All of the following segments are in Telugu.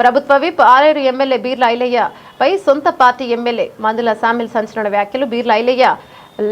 ప్రభుత్వ విప్ ఆలేరు ఎమ్మెల్యే బీర్ల ఐలయ్య పై సొంత పార్టీ ఎమ్మెల్యే మందుల సామిల్ సంచలన వ్యాఖ్యలు. బీర్ల ఐలయ్య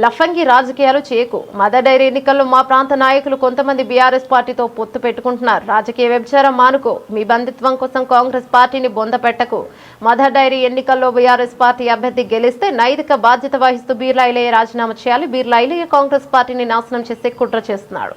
లఫంగి రాజకీయాలు చేయకు. మదర్ డైరీ ఎన్నికల్లో మా ప్రాంత నాయకులు కొంతమంది బీఆర్ఎస్ పార్టీతో పొత్తు పెట్టుకుంటున్నారు. రాజకీయ వ్యభిచారం మానుకో. మీ బంధిత్వం కోసం కాంగ్రెస్ పార్టీని బొంద పెట్టకు. మదర్ డైరీ ఎన్నికల్లో బీఆర్ఎస్ పార్టీ అభ్యర్థి గెలిస్తే నైతిక బాధ్యత వహిస్తూ బీర్ల రాజీనామా చేయాలి. బీర్ల ఐలయ్య కాంగ్రెస్ పార్టీని నాశనం చేసే కుట్ర చేస్తున్నాడు.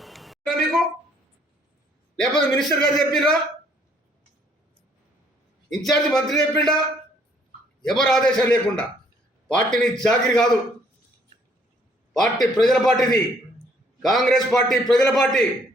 లేకపోతే మినిస్టర్ గారు చెప్పిండ్రా ఇన్ఛార్జి మంత్రి చెప్పిండా? ఎవరు ఆదేశం లేకుండా. పార్టీని జాగిరి కాదు. పార్టీ ప్రజల పార్టీది. కాంగ్రెస్ పార్టీ ప్రజల పార్టీ.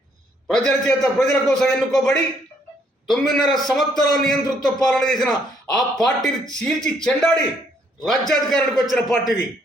ప్రజల చేత ప్రజల కోసం ఎన్నుకోబడి తొమ్మిదిన్నర సంవత్సరాల నియంతృత్వ పాలన చేసిన ఆ పార్టీని చీల్చి చెండాడి రాజ్యాధికారానికి వచ్చిన పార్టీది.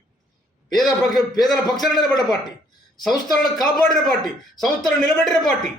పేద పక్ష పేదల పక్షాన నిలబడ్డ పార్టీ. సంస్థలను కాపాడిన పార్టీ. సంస్థలను నిలబెట్టిన పార్టీ.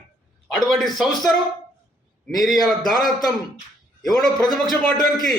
అటువంటి సంస్థను మీరు ఇలా దానత్వం ఎవడో ప్రతిపక్ష పార్టీకి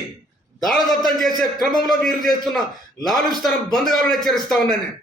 దారదత్తం చేసే క్రమంలో మీరు చేస్తున్న లాలుస్తనం బంద్ కావాలని హెచ్చరిస్తా ఉన్నా నేను.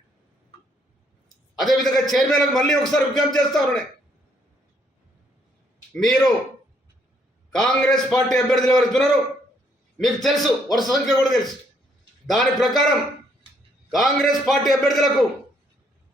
అదేవిధంగా చైర్మన్లకు మళ్ళీ ఒకసారి విజ్ఞప్తి చేస్తా ఉన్నా మీరు కాంగ్రెస్ పార్టీ అభ్యర్థులు ఎవరుతున్నారు మీకు తెలుసు వరుస సంఖ్య కూడా తెలుసు. దాని ప్రకారం కాంగ్రెస్ పార్టీ అభ్యర్థులకు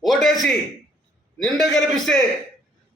ఓటేసి నిండు గెలిపిస్తే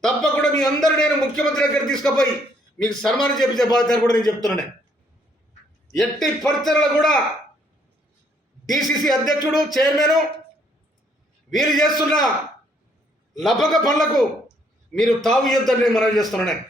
తప్పకుండా మీ అందరూ నేను ముఖ్యమంత్రి దగ్గర తీసుకుపోయి మీకు సన్మానం చేపించే బాధ్యత కూడా నేను చెప్తున్నాను. ఎట్టి పరిస్థితుల్లో కూడా డిసిసి అధ్యక్షుడు చైర్మన్ వీరు చేస్తున్న లభక పనులకు మీరు తావు యుద్ధం నేను మనవి చేస్తున్నాను.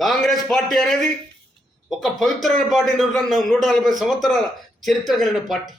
కాంగ్రెస్ పార్టీ అనేది ఒక పవిత్రమైన పార్టీ నూట నూట నలభై సంవత్సరాల చరిత్ర కలిగిన పార్టీ.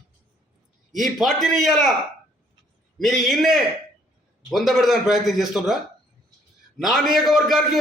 ఈ పార్టీని ఇవాళ మీరు ఈయన్నే పొందబెడదాని ప్రయత్నం చేస్తున్నారా? నా నియోజకవర్గానికి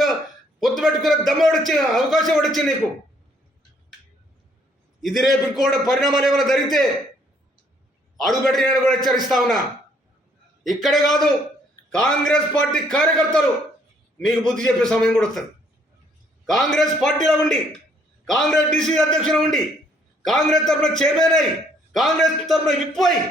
పొత్తు పెట్టుకునే దమ్మ వచ్చి అవకాశం వచ్చింది నీకు. ఇది రేపు ఇంకోటి పరిణామాలు ఏమైనా జరిగితే అడుగుపెట్టి నేను కూడా హెచ్చరిస్తా ఉన్నా. ఇక్కడే కాదు కాంగ్రెస్ పార్టీ కార్యకర్తలు మీకు బుద్ధి చెప్పే సమయం కూడా వస్తుంది. కాంగ్రెస్ పార్టీలో ఉండి కాంగ్రెస్ డిసి అధ్యక్షులు ఉండి కాంగ్రెస్ తరఫున చైర్మన్ అయి కాంగ్రెస్ తరఫున విప్పోయి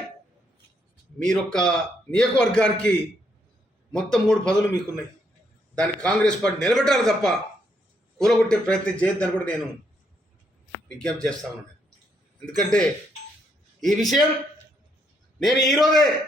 మీరొక్క నియోజకవర్గానికి మొత్తం మూడు పదవులు మీకున్నాయి. దాన్ని కాంగ్రెస్ పార్టీ నిలబెట్టాలి తప్ప కూలగొట్టే ప్రయత్నం చేయొద్దని కూడా నేను విజ్ఞప్తి చేస్తా ఉన్నాను. ఎందుకంటే ఈ విషయం నేను ఈరోజే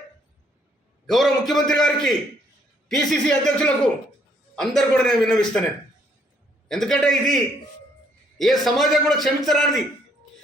గౌరవ ముఖ్యమంత్రి గారికి పిసిసి అధ్యక్షులకు అందరు కూడా నేను విన్నవిస్తాను ఎందుకంటే ఇది ఏ సమాజం కూడా క్షమించరానిది.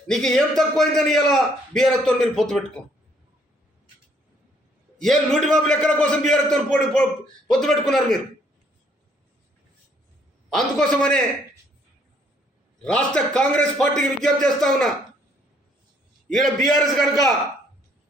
నీకు ఏం తక్కువైందని ఇలా బీఆర్ఎస్తో మీరు పొత్తు పెట్టుకో. ఏ నూటి బాబు లెక్కల కోసం బీఆర్ఎస్తో పోటీ పో- పొత్తు పెట్టుకున్నారు మీరు? అందుకోసమనే రాష్ట్ర కాంగ్రెస్ పార్టీకి విజ్ఞప్తి చేస్తా ఉన్నా. ఈడ బీఆర్ఎస్ కనుక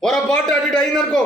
పొరపాటు అటు ఇటు అయిందనుకో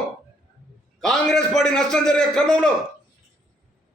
కాంగ్రెస్ పార్టీ నష్టం జరిగే క్రమంలో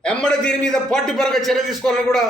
ఎమ్మడి దీని మీద పార్టీ పరంగా చర్య తీసుకోవాలని కూడా